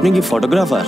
আপনি কি ফটোগ্রাফার?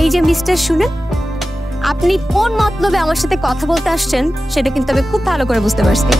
এই যে মিস্টার শুনে আপনি কোন মতলবে আমার সাথে কথা বলতে আসছেন সেটা কিন্তু আমি খুব ভালো করে বুঝতে পারছি।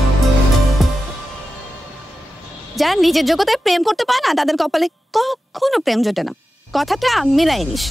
যারা নিজের জগতে প্রেম করতে পারে না তাদের কপালে কখনো প্রেম জোটে না। কথাটা মিলাই নিস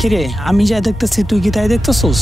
কিরে আমি যা দেখতেছি তুই কি তাই দেখতেছোস?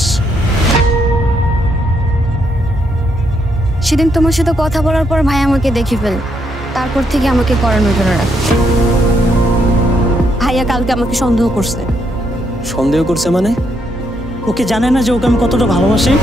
সেদিন তোমার সাথে কথা বলার পর ভাই আমাকে দেখে ফেল। তারপর থেকে আমাকে করার নজরে রাখ। ভাইয়া কালকে আমাকে সন্দেহ করছে। সন্দেহ করছে মানে? ওকে জানে না যে ওকে আমি কতটা ভালোবাসি।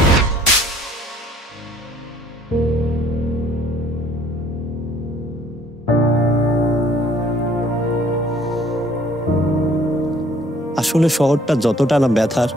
আসলে শহরটা যতটা না ব্যথার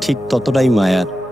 ঠিক ততটাই মায়ার।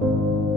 you.